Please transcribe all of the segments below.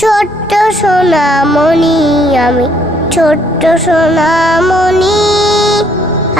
ছোট্ট সোনামণি, আমি ছোট্ট সোনামণি।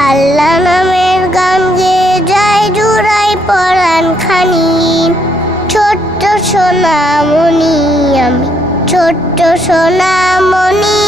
আল্লাহ নামের গান গেয়ে যায় জুড়াই পরাণ খানি। ছোট্ট সোনামণি, আমি ছোট্ট সোনামণি।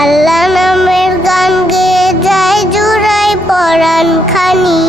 আল্লাহ নামের গান গেয়ে যায় জুড়াই পরাণ খানি।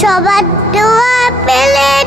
সবার দোয়া পেলে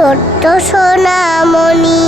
ছোট্ট সোনামণি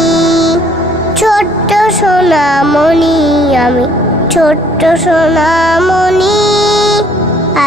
ছোট্ট সোনামণি, আমি ছোট্ট সোনামণি।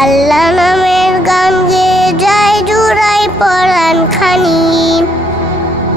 আল্লাহ নামের গান গেয়ে যায় জুড়াই পরাণ খানি।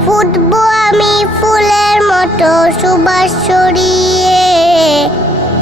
ফুটবো আমি ফুলের মতো সুবাস ছড়িয়ে,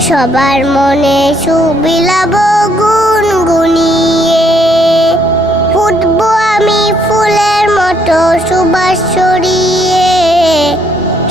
সবার মনে সুবিলাব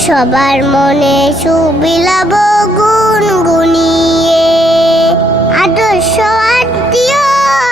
সবার মনে সুবিলাব গুন গুনিয়ে। আদর্শ আত্মীয়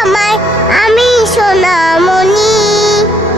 আমায়, আমি সোনামণি,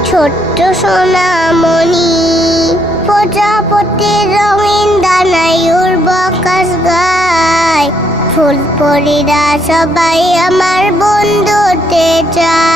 ছোট্ট সোনামণি। প্রজাপতির রঙিন দানাই উর্বকাশ গায়। ফুল পরিরা সবাই আমার বন্ধুতে চায়।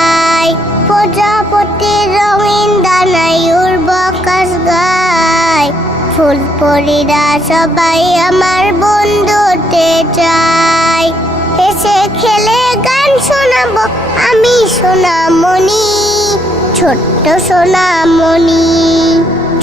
ফুল পরিরা সবাই আমার বন্ধুতে চায় এসে খেলে গান শোনাবো, আমি সোনামণি, ছোট্ট সোনামণি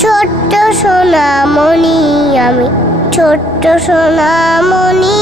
ছোট্ট সোনামণি, আমি ছোট্ট সোনামণি।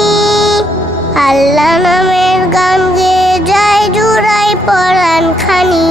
আল্লাহ নামের গান গেয়ে যায় জুড়াই পরাণ খানি,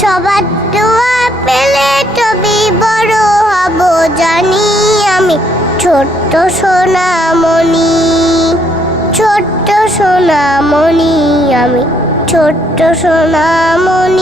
সবার দোয়া পেলে তবে জানি আমি ছোট্ট সোনামণি। ছোট্ট সোনামণি আমি ছোট্ট সোনামণি।